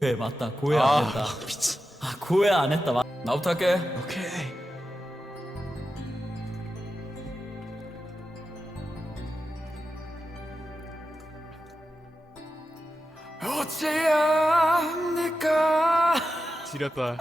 네 맞다. 고해 아, 안 된다. 아 고해 안 했다. 마- 나부터 할게 오케이. 어찌합니까? 지렸다.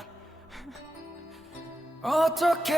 어떻게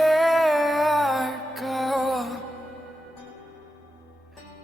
할까요?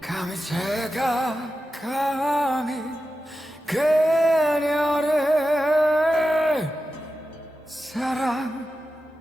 감히 제가 감히 그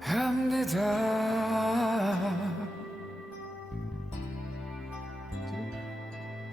합니다.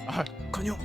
아, 건영.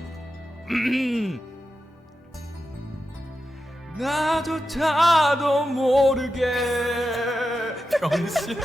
나도 다도 모르게 병신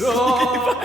너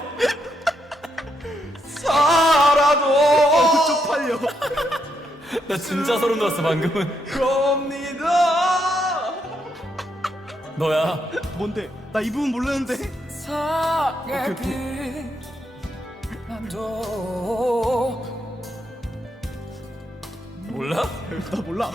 살아도 쪽팔려. 나 진짜 소름 돋았어 방금은. 겁니다. 너야 뭔데? 나 이 부분 몰랐는데. 사랑의 빛난도 몰라? 나 몰라.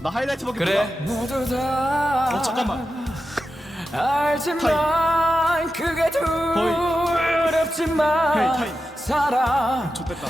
나 하이라이트밖에 그래. 모두 다 어 잠깐만. 알지만 그게 두렵지만. 사랑합니다 좋됐다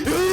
마이크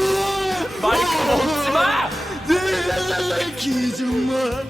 먹지 마! 내 기적만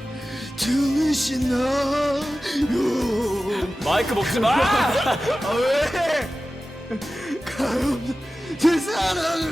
두시나요 마이크 먹지 마! 아 왜? 가요 제 사랑은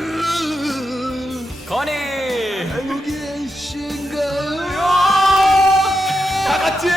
건이 알고 계신가요? 다 같이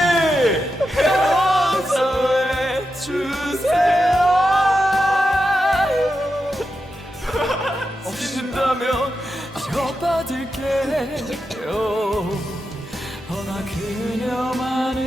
용서해 주세요 저 받을게요 허나 그녀만은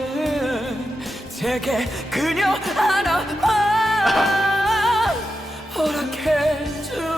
제게 그녀 하나만 허락해 주소서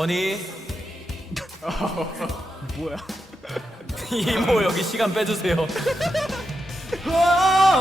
건이 뭐야? 이모 여기 시간 빼주세요.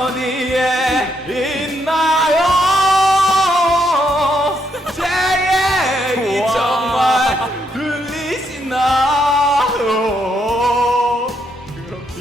어디에 있나요? 제 얘기 정말 들리시나요? 그렇게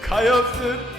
가엾은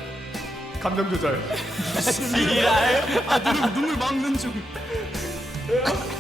감정 조절. 지랄. 아 눈물 눈물 막는 중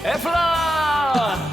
에플라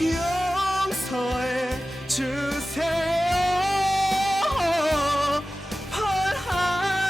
용서해 주세요.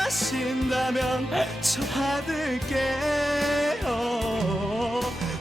펄하신다면 저 받을게요.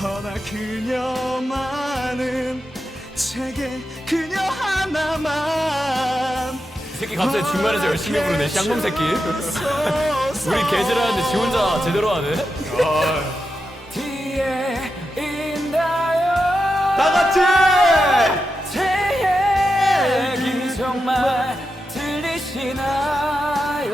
허나 그녀만은 제게 그녀 하나만 이 새끼 갑자기 중간에서 열심히 부르네 쌍놈 새끼. 우리 개질하는데 지 혼자 제대로 하네 뒤에 있나요. 다 같이! 제 얘기 정말 들리시나요?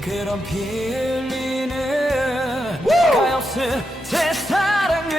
그런 피 흘리는 가엾은 제 사랑을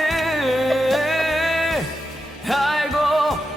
알고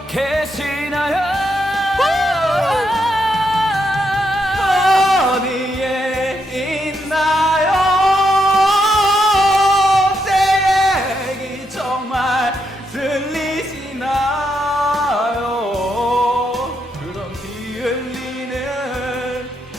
계시나요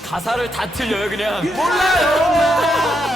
가사를 다 틀려요 그냥. 몰라요